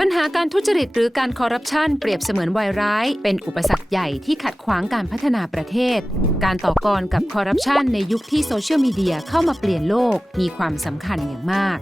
ปัญหาการทุจริตหรือการคอร์รัปชันเปรียบเสมือนวัยร้าย เป็นอุปสรรคใหญ่ที่ขัดขวางการพัฒนาประเทศ การต่อกรกับคอร์รัปชันในยุคที่โซเชียลมีเดียเข้ามาเปลี่ยนโลกมีความสำคัญอย่างมาก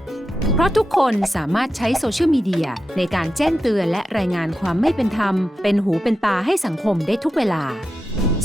เพราะทุกคนสามารถใช้โซเชียลมีเดียในการแจ้งเตือนและรายงานความไม่เป็นธรรม เป็นหูเป็นตาให้สังคมได้ทุกเวลา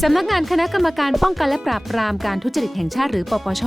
สำนักงานคณะกรรมการป้องกันและปราบปรามการทุจริตแห่งชาติหรือปปช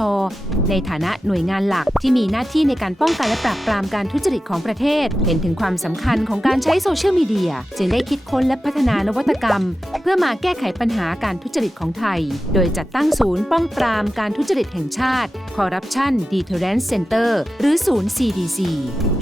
ในฐานะหน่วยงานหลักที่มีหน้าที่ในการป้องกันและปราบปรามการทุจริตของประเทศ เห็นถึงความสำคัญของการใช้โซเชียลมีเดีย จึงได้คิดค้นและพัฒนานวัตกรรม เพื่อมาแก้ไขปัญหาการทุจริตของไทย โดยจัดตั้งศูนย์ป้องปรามการทุจริตแห่งชาติ Corruption Deterrence Center หรือศูนย์ CDC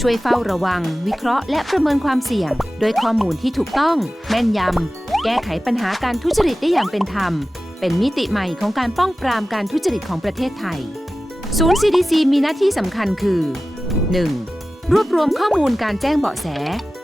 ช่วยเฝ้าระวัง วิเคราะห์ และประเมินความเสี่ยง โดยข้อมูลที่ถูกต้อง แม่นยำแก้ไขปัญหาการทุจริตได้อย่างเป็นธรรม เป็นมิติใหม่ของการป้องปรามการทุจริตของประเทศไทย ศูนย์ CDC มีหน้าที่สำคัญคือ 1. รวบรวมข้อมูลการแจ้งเบาะแส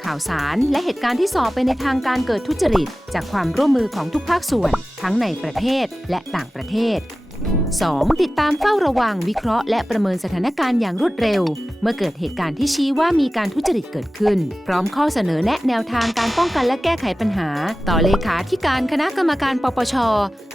ข่าวสารและเหตุการณ์ที่สอบไปในทางการเกิดทุจริต จากความร่วมมือของทุกภาคส่วน ทั้งในประเทศและต่างประเทศ 2. ติดตามเฝ้าระวังวิเคราะห์และประเมินสถานการณ์อย่างรวดเร็ว เมื่อเกิดเหตุการณ์ที่ชี้ว่ามีการทุจริตเกิดขึ้น พร้อมข้อเสนอแนะแนวทางการป้องกันและแก้ไขปัญหา ต่อเลขาธิการคณะกรรมการปปช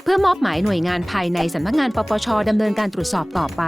เพื่อมอบหมายหน่วยงานภายในสำนักงานปปชดำเนินการตรวจสอบต่อไป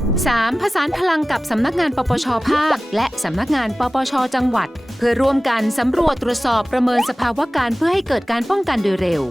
3. ผสานพลังกับสำนักงานปปชภาค และสำนักงานปปชจังหวัด เพื่อร่วมกันสำรวจตรวจสอบประเมินสภาวะการเพื่อให้เกิดการป้องกันโดยเร็ว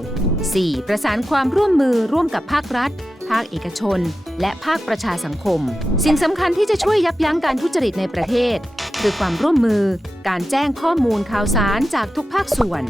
4. ประสานความร่วมมือร่วมกับภาครัฐ ภาคเอกชน และภาคประชาสังคม สิ่งสำคัญที่จะช่วยยับยั้งการทุจริตในประเทศ คือความร่วมมือ การแจ้งข้อมูลข่าวสารจากทุกภาคส่วน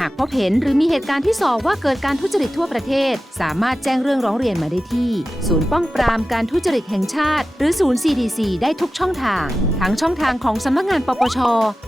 หากพบเห็นหรือมีเหตุการณ์ที่สอบว่าเกิดการทุจริตทั่วประเทศ สามารถแจ้งเรื่องร้องเรียนมาได้ที่ ศูนย์ป้องปรามการทุจริตแห่งชาติ หรือศูนย์ CDC ได้ทุกช่องทาง ทั้งช่องทางของสำนักงานปปช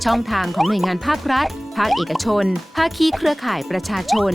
ช่องทางของหน่วยงานภาครัฐ ภาคเอกชน ภาคีเครือข่ายประชาชน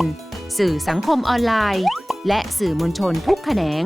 สื่อสังคมออนไลน์ และสื่อมวลชนทุกแขนง